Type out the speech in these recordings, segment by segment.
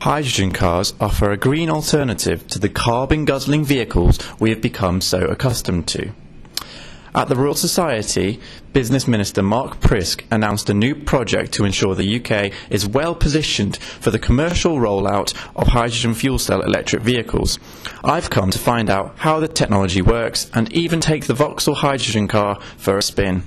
Hydrogen cars offer a green alternative to the carbon guzzling vehicles we have become so accustomed to. At the Royal Society, Business Minister Mark Prisk announced a new project to ensure the UK is well positioned for the commercial rollout of hydrogen fuel cell electric vehicles. I've come to find out how the technology works and even take the Vauxhall hydrogen car for a spin.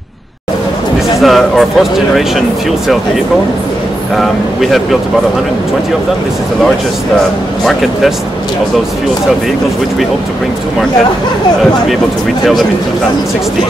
This is uh, our first generation fuel cell vehicle. Um, we have built about 120 of them. This is the largest uh, market test of those fuel cell vehicles, which we hope to bring to market uh, to be able to retail them in 2016.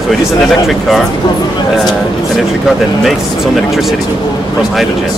So it is an electric car. Uh, it's an electric car that makes its own electricity from hydrogen.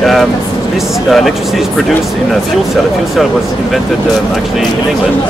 Um, this uh, electricity is produced in a fuel cell. A fuel cell was invented um, actually in England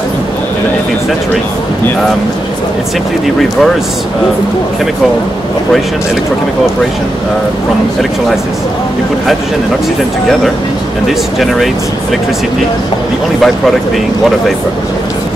in the 18th century. Um, it's simply the reverse um, chemical operation, electrochemical operation uh, from electrolysis. You put hydrogen and oxygen together, and this generates electricity. The only byproduct being water vapor.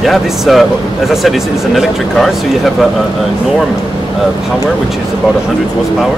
Yeah, this, uh, as I said, this is an electric car, so you have a, a, a norm uh, power, which is about 100 horsepower,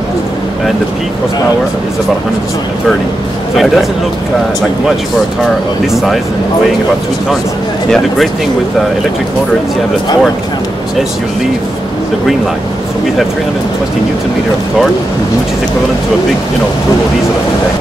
and the peak horsepower is about 130. So it doesn't look uh, like much for a car of this size and weighing about two tons. Yeah. The great thing with uh, electric motor is you have the torque as you leave the green light. So we have 320 newton meter of torque, which is equivalent to a big, you know, turbo diesel of today.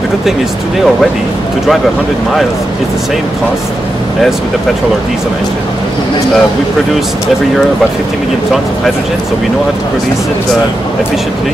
The good thing is today already to drive 100 miles is the same cost as with the petrol or diesel engine. Uh, we produce every year about 50 million tons of hydrogen, so we know how to produce it uh, efficiently.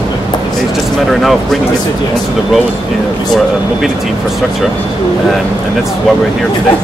It's just a matter now of bringing it onto the road uh, for uh, mobility infrastructure, um, and that's why we're here today.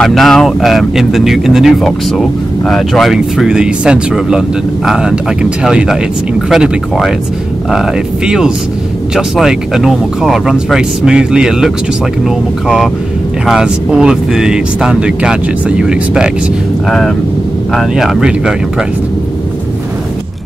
I'm now um, in the new in the new Vauxhall, uh, driving through the centre of London, and I can tell you that it's incredibly quiet. Uh, it feels just like a normal car. It runs very smoothly. It looks just like a normal car. It has all of the standard gadgets that you would expect, um, and yeah, I'm really very impressed.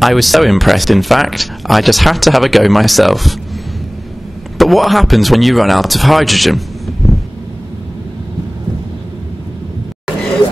I was so impressed, in fact, I just had to have a go myself. But what happens when you run out of hydrogen?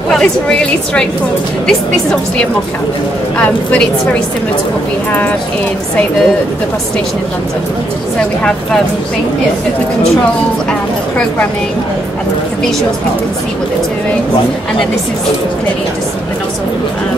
Well, it's really straightforward. This this is obviously a mock-up, um, but it's very similar to what we have in, say, the, the bus station in London. So we have um, the, the control and the programming and the visuals. People can see what they're doing, and then this is clearly just the nozzle um,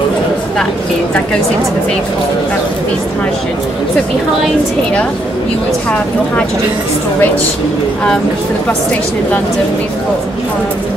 that is, that goes into the vehicle that feeds the hydrogen. So behind here, you would have your hydrogen storage um, for the bus station in London. We've got um,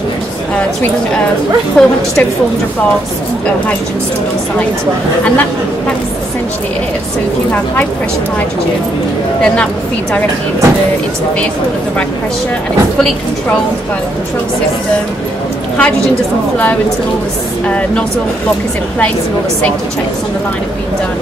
uh, 300, uh, 400, just over 400 bars uh, hydrogen stored on site, and that that's essentially it. So if you have high pressure hydrogen, then that will feed directly into the into the vehicle at the right pressure, and it's fully controlled by the control system. Hydrogen doesn't flow until all this uh, nozzle block is in place and all the safety checks on the line have been done.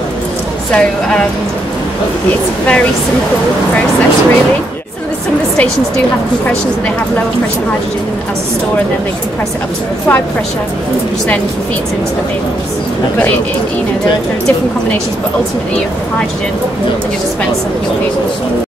So um, it's a very simple process, really. Some of, the, some of the stations do have compressions and they have lower pressure hydrogen as a store and then they compress it up to the required pressure which then feeds into the vehicles. But it, it, you know, there are, there are different combinations but ultimately you have hydrogen and your dispenser and your vehicles.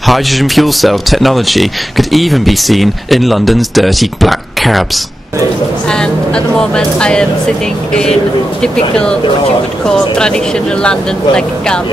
Hydrogen fuel cell technology could even be seen in London's dirty black cabs. And at the moment I am sitting in typical what you would call traditional London black cab.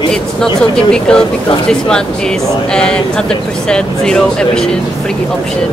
It's not so typical because this one is a 100% zero emission free option.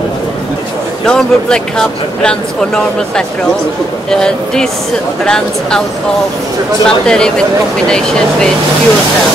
Normal black cab runs on normal petrol. Uh, this runs out of battery with combination with fuel cell.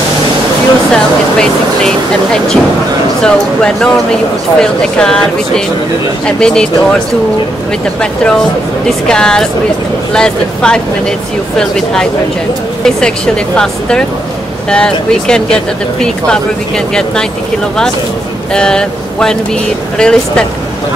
Fuel cell is basically an engine. So where normally you would fill a car within a minute or two with the petrol, this car with less than five minutes you fill with hydrogen. It's actually faster. Uh, we can get at the peak power, we can get 90 kilowatts. Uh, when we really step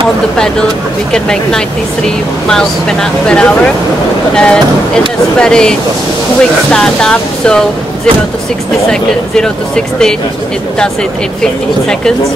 on the pedal, we can make 93 miles per, per hour. Uh, it is very quick startup, so 0 to 60 seconds, 0 to 60, it does it in 15 seconds.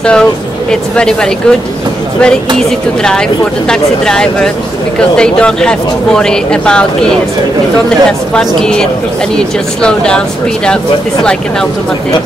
So it's very, very good. It's very easy to drive for the taxi driver because they don't have to worry about gears. It only has one gear and you just slow down, speed up. It's like an automatic.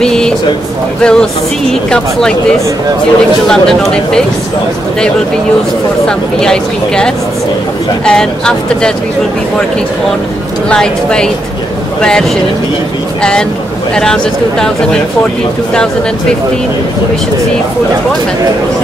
We will see cups like this during the London Olympics. They will be used for some VIP guests. And after that we will be working on lightweight version and around the 2014-2015 we should see full deployment.